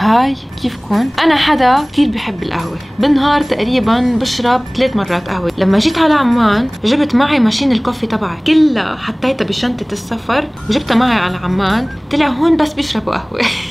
Hi كيفكن؟ أنا حدا كثير بحب القهوة. بالنهار تقريبا بشرب ثلاث مرات قهوة. لما جيت على عمان جبت معي machine ال coffee تبعي. كلها حطيتها بشنطة السفر وجبتها معي على عمان. طلع هون بس بيشربوا قهوة.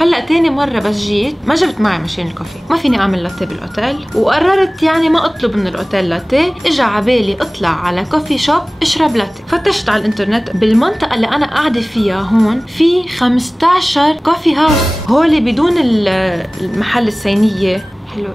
هلأ تاني مرة بس جيت ما جبت معي machine ال coffee ما فيني أعمل لاتيه بالأوتيل. وقررت يعني ما أطلب من الأوتيل لاتيه اجى عبالي أطلع على coffee shop اشرب لاتيه فتشت على الإنترنت بالمنطقة اللي أنا قاعدة فيها هون في 15 coffee house. هولي بدون المحل الصينية. حلوة.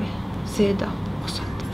سادة.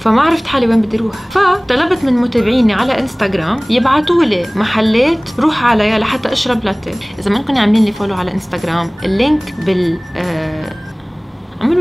فما عرفت حالي وين بدي أروح. فطلبت من متابعيني على إنستغرام يبعثوا لي محلات روح عليها لحتى أشرب لاتيه. إذا ما انكم عاملين لي follow على إنستغرام ال link بال آه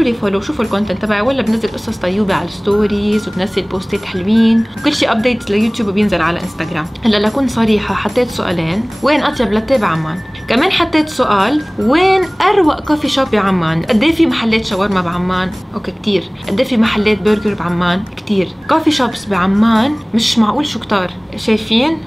اعملوا لي follow شوفوا ال content تبعي ولا بنزل قصص طيوبة على ال stories وبنزل بوستات حلوين. وكل شيء updates ليوتيوب بينزل على انستغرام هلا لكون صريحة حطيت سؤالين وين أطيب لاتيه بعمان كمان حطيت سؤال وين أروق coffee shop بعمان قد إيه في محلات شاورما بعمان؟ okay كثير قد إيه في محلات برجر بعمان؟ كثير coffee shops بعمان مش معقول شو كتار. شايفين؟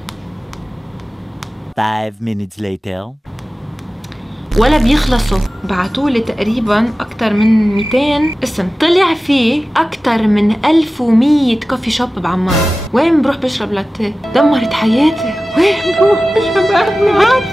5 minutes later. ولا بيخلصوا. بعتوا لي تقريبا أكثر من 200 اسم. طلع فيه أكثر من 1100 كوفي شوب بعمان. وين بروح بشرب لاتيه؟ دمرت حياتي. وين بروح بشرب قهوه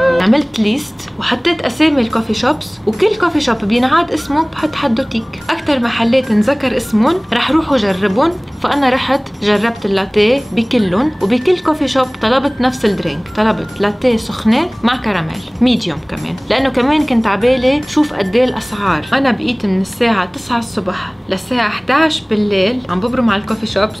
عملت ليست وحطيت أسامي الكوفي شوبس وكل كوفي شوب بينعاد اسمه بحط حده تيك. أكثر محلات انذكر اسمهم رح روحوا جربهم فأنا رحت جربت اللاتيه بكلهم وبكل coffee shop طلبت نفس ال drink. طلبت لاتيه سخنة مع كراميل medium كمان. لأنه كمان كنت عبالي شوف قد إيه الأسعار. أنا بقيت من الساعة 9 الصبح للساعة 11 بالليل عم ببرم على ال coffee shops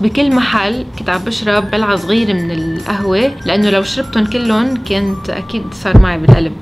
بكل محل كنت عم بشرب بلعة صغيرة من القهوة. لأنه لو شربتهم كلهم كنت أكيد صار معي بالقلب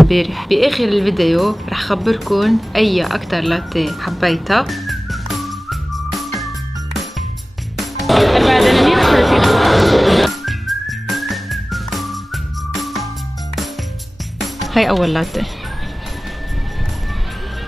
امبارح. بآخر الفيديو رح خبركم أي أكتر لاتيه حبيتها. هاي أول لاتيه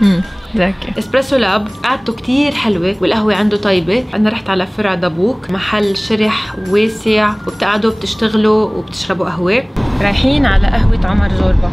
امم ذاكي إسبريسو لأب قعدته كتير حلوة والقهوة عنده طيبة. أنا رحت على فرع دبوك محل شرح واسع وبتقعدوا بتشتغلوا وبتشربوا قهوة. رايحين على قهوة عمر زوربا.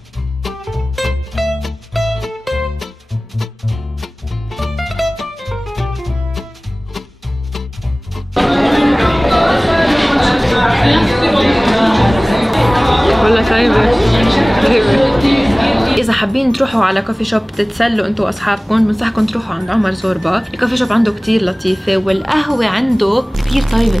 إذا حابين تروحوا على coffee shop تتسلوا أنتوا وأصحابكم بنصحكم تروحوا عند عمر زوربا، ال coffee shop عنده كتير لطيفة والقهوة عنده كتير طيبة.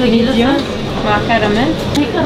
medium مع كراميل. هيك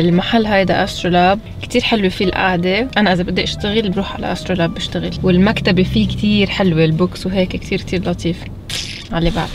المحل هيدا استرولاب كتير حلوة فيه القعدة. أنا إذا بدي أشتغل بروح على استرولاب بشتغل. والمكتبة فيه كتير حلوة ال books وهيك كتير كتير لطيف. على اللي بعده.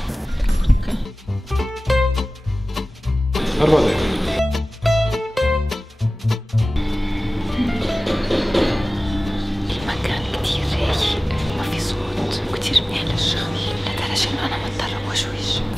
أربع دقايق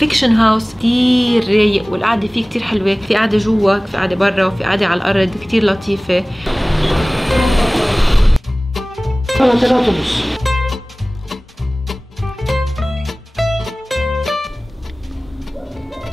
فيكشن هاوس كثير رايق والقعدة فيه كثير حلوة. في قعدة جوا في قعدة برا وفي قعدة على الأرض كثير لطيفة.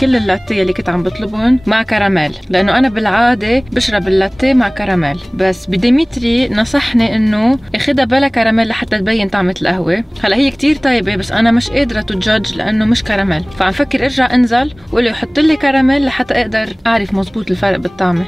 كل اللاتيه اللي كنت عم بطلبهم مع كراميل لأنه أنا بالعادة بشرب اللاتيه مع كراميل. بس بديمتري نصحني إنه أخدها بلا كراميل لحتى تبين طعمة القهوة. هلأ هي كتير طيبة بس أنا مش قادرة ت judge لأنه مش كراميل. فعم فكر ارجع انزل وقول له يحط لي كراميل لحتى أقدر أعرف مزبوط الفرق بالطعمة.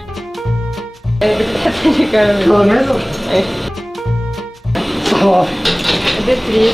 بتحط لي كراميل؟ كراميل؟ إيه صح وعافية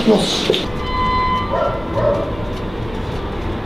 نص.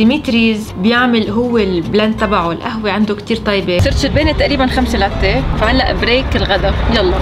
ديمتريز بيعمل هو ال blend تبعه. القهوة عنده كتير طيبة. صرت شربانة تقريبا خمسة لاتيه فهلأ break الغدا يلا.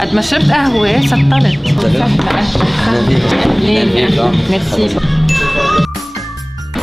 قد ما شربت قهوة سطلت. ميرسي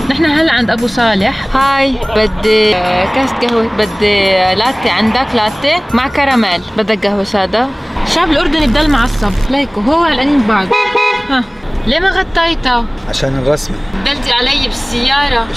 نحن هلأ عند أبو صالح. هاي بدي كاسة قهوة. بدي لاتي عندك لاتي مع كراميل. بدك قهوة سادة. الشعب الأردني بضل معصب ليكو. هو علقانين ببعض ها. ليه ما غطيتها؟ عشان الرسمة. دلتي علي بالسيارة.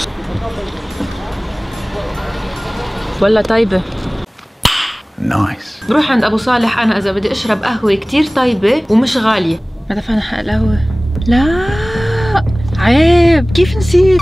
والله طيبة. نايس بروح عند أبو صالح. أنا إذا بدي أشرب قهوة كتير طيبة ومش غالية. ما دفعنا حق القهوة؟ لا. عيب. كيف نسيت؟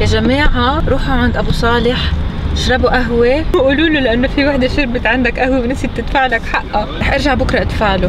يا جماعة روحوا عند أبو صالح. اشربوا قهوة. وقولوا له لأنه في وحدة شربت عندك قهوة ونسيت تدفع لك حقها. رح أرجع بكرة أدفع له.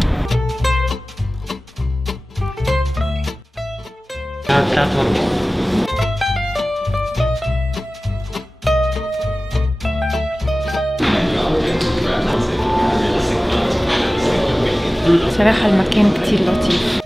صراحة المكان كتير لطيف.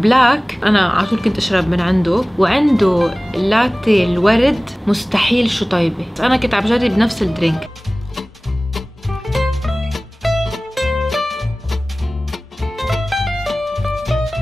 بلاك. أنا على طول كنت أشرب من عنده وعنده لاتي الورد مستحيل شو طيبة. أنا كنت عم بجرب نفس الدرينك.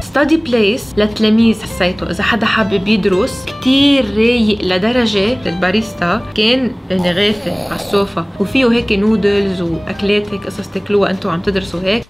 study place للتلاميذ حسيته. إذا حدا حابب يدرس كتير رايق لدرجة الباريستا كان غافي على السوفا. وفيه هيك نودلز وأكلات هيك قصص تاكلوها أنتم عم تدرسوا هيك.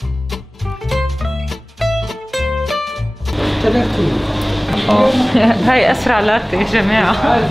هاي أسرع لاتي يا جماعة.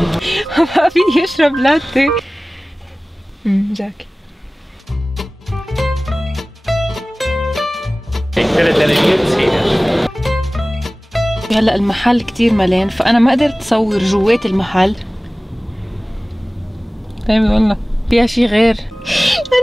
ما في يشرب لاتي جاكي هلأ المحل كتير ملان فأنا ما قدرت أصور جوات المحل. فاهم والله فيها شي غير.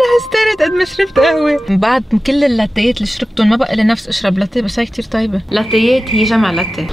أنا هسترت قد ما شربت قهوة. بعد كل اللاتيات اللي شربتهم ما بقى لي نفس أشرب لاتيه بس هي كثير طيبة. لاتيات هي جمع لاتيه.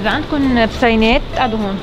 إذا عندكم بسينات قعدوا هون.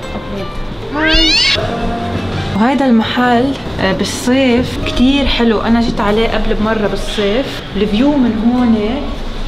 وهيدا المحل آه، بالصيف كتير حلو. أنا جيت عليه قبل بمرة بالصيف. الفيو من هون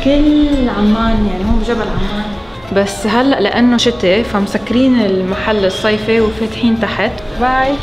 كل عمان يعني هون بجبل عمان. بس هلأ لأنه شتاء فمسكرين المحل الصيفي وفاتحين تحت. bye.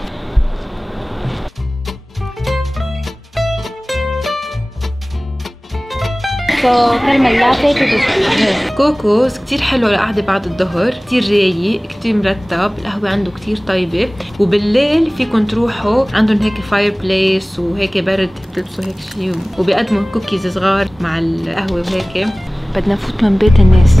caramel latte كوكوز كتير حلو لقعدة بعد الظهر كتير رايق كتير مرتب القهوة عنده كتير طيبة. وبالليل فيكم تروحوا عندهم هيك fireplace وهيك برد تلبسوا هيك شيء وبيقدموا كوكيز صغار مع القهوة وهيك. بدنا نفوت من بيت الناس.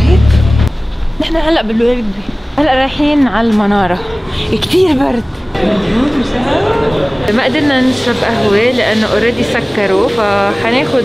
هيك؟ نحن هلأ بالوردة هلأ رايحين على المنارة. كتير برد. ما قدرنا نشرب قهوة لأنه already سكروا فحناخد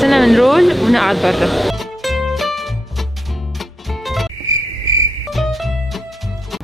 cinnamon roll ونقعد برا.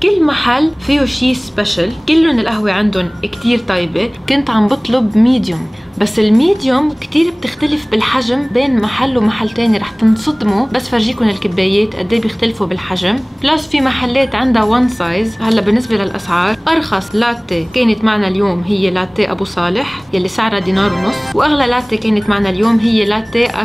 كل محل فيه شي special كلهم القهوة عندهم كتير طيبة كنت عم بطلب medium بس ال medium كتير بتختلف بالحجم بين محل ومحل تاني رح تنصدموا. بس فرجيكم الكبايات قد إيه بيختلفوا بالحجم. plus في محلات عندها one size هلا بالنسبة للأسعار أرخص لاتي كانت معنا اليوم هي لاتي أبو صالح يلي سعرها دينار ونص. وأغلى لاتي كانت معنا اليوم هي لاتي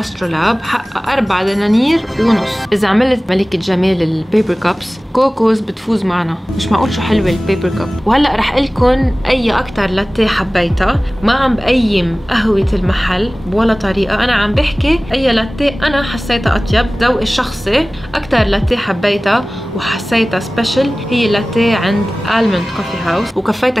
أسترولاب حقها 4 دنانير ونص. إذا عملت ملكة جمال ال paper cups كوكوز بتفوز معنا. مش معقول شو حلوة ال paper cup وهلأ رح قلكم أي أكثر لاتيه حبيتها. ما عم بقيم قهوة المحل بولا طريقة. أنا عم بحكي أي لاتيه أنا حسيتها أطيب. ذوقي الشخصي أكثر لاتيه حبيتها وحسيتها special هي لاتيه عند الموند كوفي هاوس وكفيتها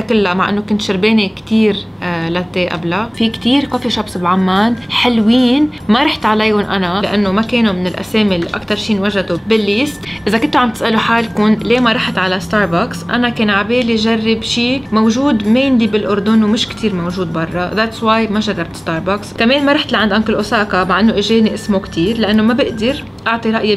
كلها مع إنه كنت شربانة كثير آه لاتيه قبلها. في كثير coffee shops بعمان حلوين. ما رحت عليهم أنا لأنه ما كانوا من الأسامي اللي أكثر شيء انوجدوا بال list. إذا كنتوا عم تسألوا حالكم ليه ما رحت على ستاربكس أنا كان عبالي جرب شيء موجود mainly بالأردن ومش كثير موجود برا. that's why ما جربت ستاربكس كمان ما رحت لعند انكل اوساكا مع إنه إجاني اسمه كثير لأنه ما بقدر أعطي رأيي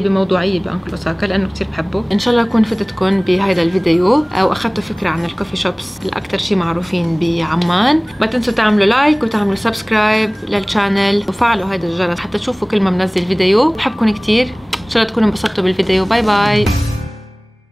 بموضوعية بانكل اوساكا لأنه كثير بحبه. إن شاء الله أكون فدتكم بهذا الفيديو أو أخذتوا فكرة عن ال coffee shops الاكثر شيء معروفين بعمان. ما تنسوا تعملوا like وتعملوا subscribe لل channel وفعلوا هذا الجرس حتى تشوفوا كل ما بنزل فيديو. بحبكم كثير إن شاء الله تكونوا انبسطتوا بالفيديو. bye bye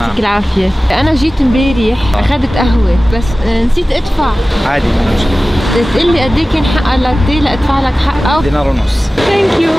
يعطيك العافية. أنا جيت امبارح أخذت قهوة بس نسيت أدفع. عادي ما مشكلة. تقول لي قد إيه كان حقها لاتيه لأدفع لك حقها دينار ونص. thank you